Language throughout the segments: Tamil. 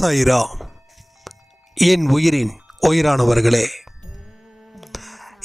சைரா என் உயிரின் உயிரானவர்களே.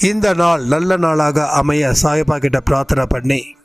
இந்த நாள் நல்ல நாளாக அமைய சாயப்பா கிட்ட பிரார்த்தனை பண்ணி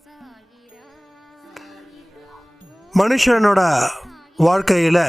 மனுஷனோட வாழ்க்கையில்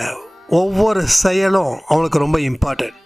ஒவ்வொரு செயலும் அவனுக்கு ரொம்ப இம்பார்ட்டன்ட்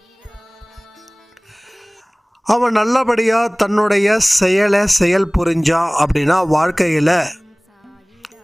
அவன் நல்லபடியாக தன்னுடைய செயலை செயல் புரிஞ்சான் அப்படின்னா வாழ்க்கையில்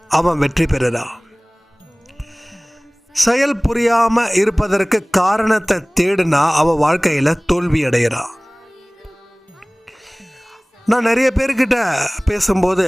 அவன் வெற்றி பெறுறான். செயல் புரியாம இருப்பதற்கு காரணத்தை தேடினா அவ வாழ்க்கையில தோல்வி அடைகிறான் நான் நிறைய பேர்கிட்ட பேசும்போது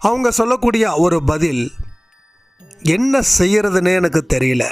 அவங்க சொல்லக்கூடிய ஒரு பதில் என்ன செய்யறதுன்னே எனக்கு தெரியல.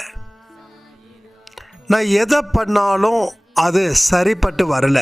நான் எதை பண்ணாலும் அது சரிப்பட்டு வரல.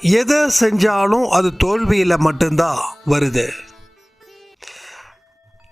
எதை செஞ்சாலும் அது தோல்வியில் மட்டும்தான் வருது.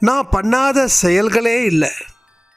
நான் பண்ணாத செயல்களே இல்லை.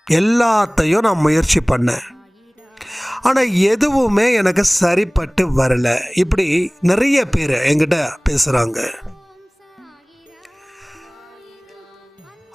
எல்லாத்தையும் நான் முயற்சி பண்ணேன். ஆனால் எதுவுமே எனக்கு சரிப்பட்டு வரல. இப்படி நிறைய பேர் என்கிட்ட பேசுகிறாங்க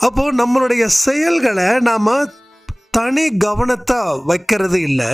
அப்போது நம்மளுடைய செயல்களை நாம் தனி கவனத்தை வைக்கிறது இல்லை.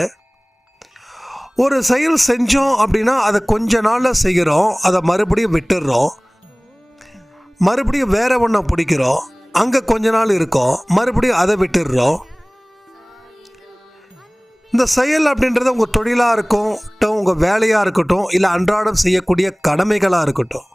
ஒரு செயல் செஞ்சோம் அப்படின்னா அதை கொஞ்ச நாளில் செய்கிறோம். அதை மறுபடியும் விட்டுடுறோம் மறுபடியும் வேற ஒன்றை பிடிக்கிறோம். அங்கே கொஞ்ச நாள் இருக்கோம். மறுபடியும் அதை விட்டுடுறோம். இந்த செயல் அப்படின்றது உங்கள் தொழிலாக இருக்கட்டும் உங்கள் வேலையாக இருக்கட்டும் இல்லை அன்றாடம் செய்யக்கூடிய கடமைகளாக இருக்கட்டும்.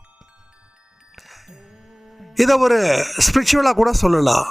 இதை ஒரு ஸ்பிரிச்சுவலாக கூட சொல்லலாம்.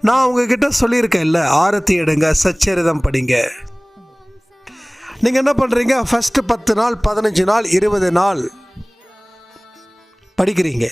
நான் உங்ககிட்ட சொல்லியிருக்கேன் இல்லை ஆரத்தி எடுங்க சச்சரிதம் படிங்க. நீங்கள் என்ன பண்ணுறீங்க ஃபஸ்ட்டு பத்து நாள் பதினஞ்சு நாள் இருபது நாள் படிக்கிறீங்க.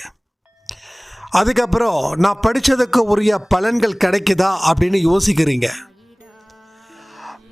அதுக்கப்புறம் நான் படித்ததுக்கு உரிய பலன்கள் கிடைக்குதா அப்படின்னு யோசிக்கிறீங்க.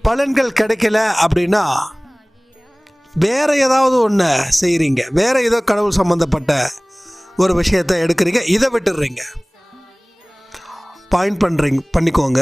பலன்கள் கிடைக்கல அப்படின்னா வேற ஏதாவது ஒன்று செய்கிறீங்க வேற ஏதோ கடவுள் சம்மந்தப்பட்ட ஒரு விஷயத்தை எடுக்கிறீங்க. இதை விட்டுடுறீங்க பாயிண்ட் பண்ணுறீங்க பண்ணிக்கோங்க.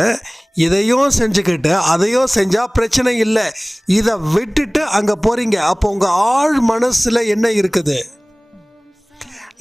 இதையும் செஞ்சுக்கிட்டு அதையும் செஞ்சால் பிரச்சனை இல்லை. இதை விட்டுட்டு அங்கே போகிறீங்க அப்போ உங்கள் ஆழ் மனசில் என்ன இருக்குது?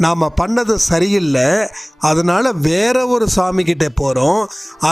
நாம் பண்ணது சரியில்லை. அதனால் வேற ஒரு சாமிக்கிட்ட போகிறோம்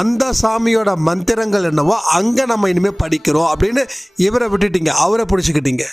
அந்த சாமியோட மந்திரங்கள் என்னவோ அங்கே நம்ம இனிமேல் படிக்கிறோம் அப்படின்னு இவரை விட்டுட்டீங்க. அவரை பிடிச்சிக்கிட்டீங்க.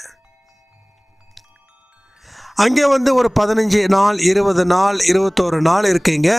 அங்கே வந்து ஒரு பதினஞ்சு நாள் இருபது நாள் இருபத்தோரு நாள் இருக்கீங்க.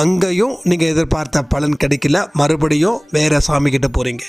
அங்கேயும் நீங்கள் எதிர்பார்த்த பலன் கிடைக்கல. மறுபடியும் வேறு சாமிக்கிட்ட போகிறீங்க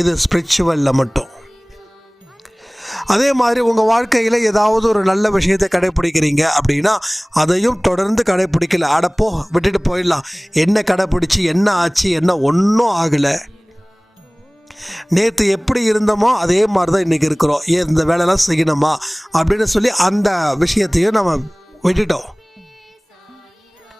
இது ஸ்பிரிச்சுவலில் மட்டும். அதே மாதிரி உங்கள் வாழ்க்கையில் ஏதாவது ஒரு நல்ல விஷயத்தை கடைப்பிடிக்கிறீங்க அப்படின்னா அதையும் தொடர்ந்து கடைப்பிடிக்கல. அடப்போ விட்டுட்டு போயிடலாம். என்ன கடைப்பிடிச்சி என்ன ஆச்சு என்ன ஒன்றும் ஆகலை. நேற்று எப்படி இருந்தோமோ அதே மாதிரி தான் இன்றைக்கி இருக்கிறோம். ஏன் இந்த வேலைலாம் செய்யணுமா? அப்படின்னு சொல்லி அந்த விஷயத்தையும் நம்ம விட்டுட்டோம்.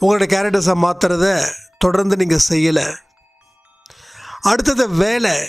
உங்களோட கேரக்டர்ஸை மாற்றுறத தொடர்ந்து நீங்கள் செய்யலை. அடுத்தது வேலை.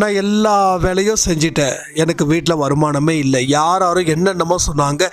நான் எல்லா வேலையும் செஞ்சிட்டேன். எனக்கு வீட்டில் வருமானமே இல்லை. யார் யாரும் என்னென்னமோ சொன்னாங்க.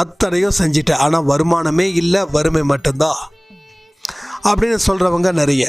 அத்தனையும் செஞ்சிட்டேன். ஆனால் வருமானமே இல்லை வறுமை மட்டும்தான். அப்படின்னு சொல்கிறவங்க நிறைய.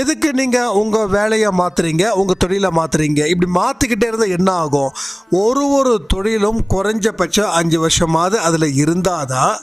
எதுக்கு நீங்கள் உங்கள் வேலையை மாற்றுறீங்க உங்கள் தொழிலை மாற்றுறீங்க இப்படி மாற்றிக்கிட்டே இருந்தால் என்ன ஆகும்? ஒரு ஒரு தொழிலும் குறைஞ்சபட்சம் அஞ்சு வருஷமாவது அதில் இருந்தால் தான்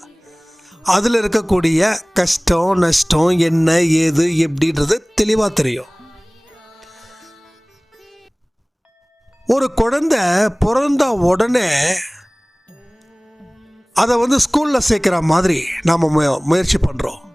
அதில் இருக்கக்கூடிய கஷ்டம் நஷ்டம் என்ன ஏது எப்படின்றது தெளிவாக தெரியும். ஒரு குழந்தை பிறந்த உடனே அதை வந்து ஸ்கூலில் சேர்க்குற மாதிரி நாம் மு முயற்சி பண்ணுறோம்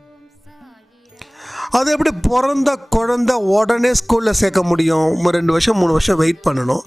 அது எப்படி பிறந்த குழந்த உடனே ஸ்கூலில் சேர்க்க முடியும்? ரெண்டு வருஷம் மூணு வருஷம் வெயிட் பண்ணணும்.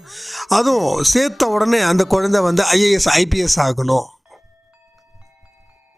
அதுவும் சேர்த்த உடனே அந்த குழந்தை வந்து ஐஏஎஸ் ஐபிஎஸ் ஆகணும்.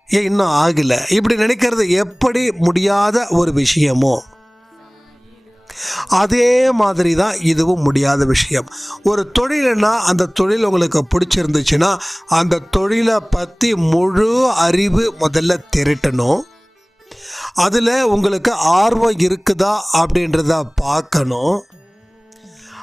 ஏன் இன்னும் ஆகலை? இப்படி நினைக்கிறது எப்படி முடியாத ஒரு விஷயமோ? அதே மாதிரி தான் இதுவும் முடியாத விஷயம். ஒரு தொழில்னா அந்த தொழில் உங்களுக்கு பிடிச்சிருந்துச்சுன்னா அந்த தொழிலை பற்றி முழு அறிவு முதல்ல திரட்டணும். அதில் உங்களுக்கு ஆர்வம் இருக்குதா அப்படின்றத பார்க்கணும்.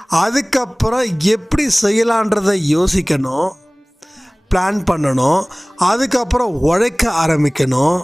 அதுக்கப்புறம் எப்படி செய்யலான்றதை யோசிக்கணும். பிளான் பண்ணணும். அதுக்கப்புறம் உழைக்க ஆரம்பிக்கணும்.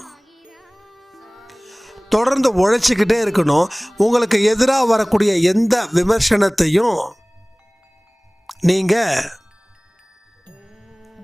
தொடர்ந்து உழைச்சிக்கிட்டே இருக்கணும். உங்களுக்கு எதிராக வரக்கூடிய எந்த விமர்சனத்தையும் நீங்கள்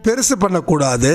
பெருசு பண்ணக்கூடாது.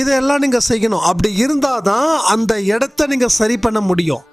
இதெல்லாம் நீங்கள் செய்யணும். அப்படி இருந்தால் தான் அந்த இடத்த நீங்கள் சரி பண்ண முடியும்.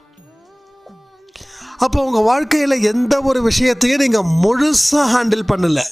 அப்போ உங்கள் வாழ்க்கையில் எந்த ஒரு விஷயத்தையும் நீங்கள் முழுசாக ஹேண்டில் பண்ணலை.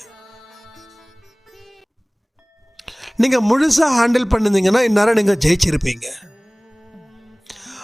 நீங்கள் முழுசாக ஹேண்டில் பண்ணிருந்தீங்கன்னா இந்நேரம் நீங்கள் ஜெயிச்சிருப்பீங்க.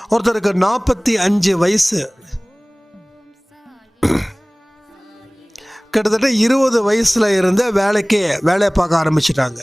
ஒருத்தருக்கு நாற்பத்தி அஞ்சு வயசு. கிட்டத்தட்ட இருபது வயசுல இருந்து வேலைக்கு வேலையை பார்க்க ஆரம்பிச்சிட்டாங்க.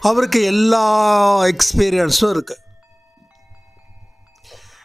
அவருக்கு எல்லா எக்ஸ்பீரியன்ஸும் இருக்கு.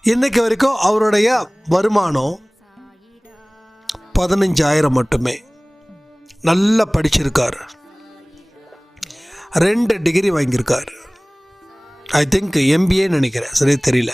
இன்னைக்கு வரைக்கும் அவருடைய வருமானம் பதினஞ்சாயிரம் மட்டுமே. நல்லா படிச்சிருக்கார். ரெண்டு டிகிரி வாங்கியிருக்காரு. ஐ திங்க் எம்பிஏ நினைக்கிறேன். சரி தெரியல.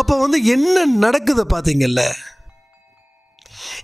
அப்போ வந்து என்ன நடக்குது பார்த்தீங்கல்ல?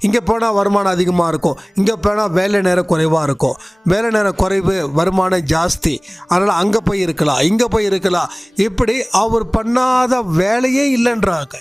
இங்கே போனால் வருமானம் அதிகமாக இருக்கும். இங்கே போனால் வேலை நேரம் குறைவாக இருக்கும். வேலை நேரம் குறைவு வருமானம் ஜாஸ்தி. அதனால் அங்கே போய் இருக்கலாம் இங்கே போய் இருக்கலாம். இப்படி அவர் பண்ணாத வேலையே இல்லைன்றாங்க.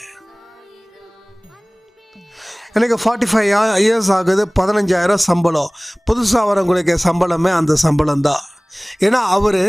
எனக்கு ஃபார்ட்டி ஃபைவ் இயர்ஸ் ஆகுது பதினஞ்சாயிரம் சம்பளம். புதுசாக வரவங்களுக்கு சம்பளமே அந்த சம்பளம் தான் ஏன்னா அவர்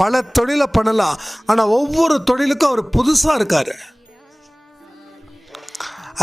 பல தொழிலை பண்ணலாம். ஆனால் ஒவ்வொரு தொழிலுக்கும் அவர் புதுசாக இருக்கார்.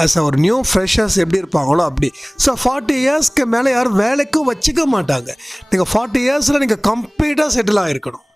ஆஸ் ஒரு நியூ ஃப்ரெஷர்ஸ் எப்படி இருப்பாங்களோ அப்படி. ஸோ ஃபார்ட்டி இயர்ஸ்க்கு மேலே யாரும் வேலைக்கும் வச்சுக்க மாட்டாங்க. நீங்கள் ஃபார்ட்டி இயர்ஸில் நீங்கள் கம்ப்ளீட்டாக செட்டில் ஆகிருக்கணும்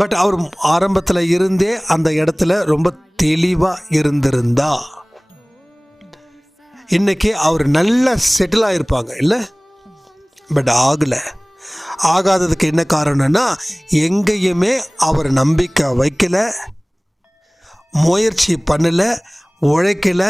பட் அவர் ஆரம்பத்தில் இருந்தே அந்த இடத்துல ரொம்ப தெளிவாக இருந்திருந்தா இன்னைக்கு அவர் நல்லா செட்டில் ஆகிருப்பாங்க இல்லை? பட் ஆகலை. ஆகாததுக்கு என்ன காரணம்னா எங்கேயுமே அவர் நம்பிக்கை வைக்கல முயற்சி பண்ணல உழைக்கல.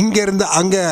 இங்கேருந்து அங்கே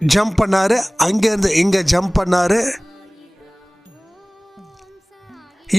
ஜம்ப் பண்ணாரு அங்கேருந்து இங்கே ஜம்ப் பண்ணாரு.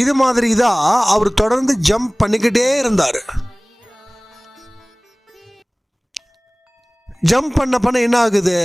இது மாதிரி தான் அவர் தொடர்ந்து ஜம்ப் பண்ணிக்கிட்டே இருந்தார். ஜம்ப் பண்ண பண்ண என்ன ஆகுது?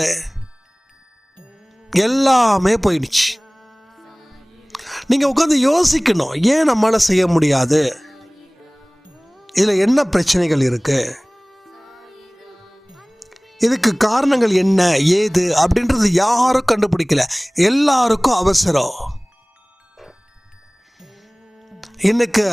எல்லாமே போயிடுச்சு. நீங்கள் உட்காந்து யோசிக்கணும் ஏன் நம்மளால் செய்ய முடியாது? இதில் என்ன பிரச்சனைகள் இருக்கு? இதுக்கு காரணங்கள் என்ன ஏது அப்படின்றது யாரும் கண்டுபிடிக்கல. எல்லாருக்கும் அவசரம். இன்னைக்கு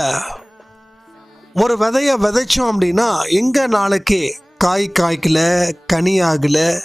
ஒரு விதைய விதைச்சோம் அப்படின்னா எங்கே நாளைக்கு காய் காய்க்கல கனி ஆகலை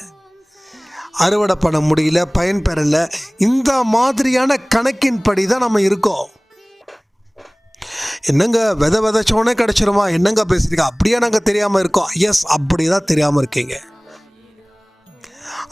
அறுவடை பண்ண முடியல பயன் பெறலை இந்த மாதிரியான கணக்கின்படி தான் நம்ம இருக்கோம். என்னங்க விதை விதைச்சோடனே கிடச்சிருமா? என்னங்க பேசுறீங்க அப்படியே நாங்கள் தெரியாமல் இருக்கோம். எஸ் அப்படி தான் தெரியாமல் இருக்கீங்க.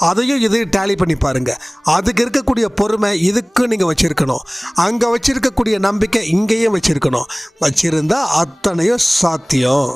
அதையும் இது டேலி பண்ணி பாருங்கள் அதுக்கு இருக்கக்கூடிய பொறுமை இதுக்கு நீங்கள் வச்சுருக்கணும். அங்கே வச்சுருக்கக்கூடிய நம்பிக்கை இங்கேயும் வச்சுருக்கணும். வச்சுருந்தா அத்தனையும் சாத்தியம்.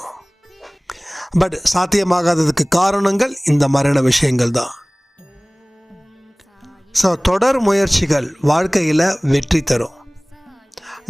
பட் சாத்தியமாகாததுக்கு காரணங்கள் இந்த மாதிரியான விஷயங்கள் தான் ஸோ தொடர் முயற்சிகள் வாழ்க்கையில் வெற்றி தரும்.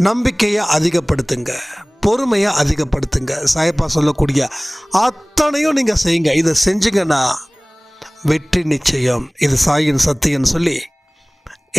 நம்பிக்கையை அதிகப்படுத்துங்க. பொறுமையை அதிகப்படுத்துங்க. சாயப்பா சொல்லக்கூடிய அத்தனையும் நீங்கள் செய்யுங்க. இதை செஞ்சுங்கன்னா வெற்றி நிச்சயம். இது சாயின் சத்தியன்னு சொல்லி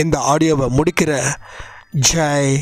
இந்த ஆடியோவை முடிக்கிற ஜெய்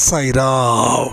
சைராவ்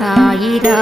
சாயிரா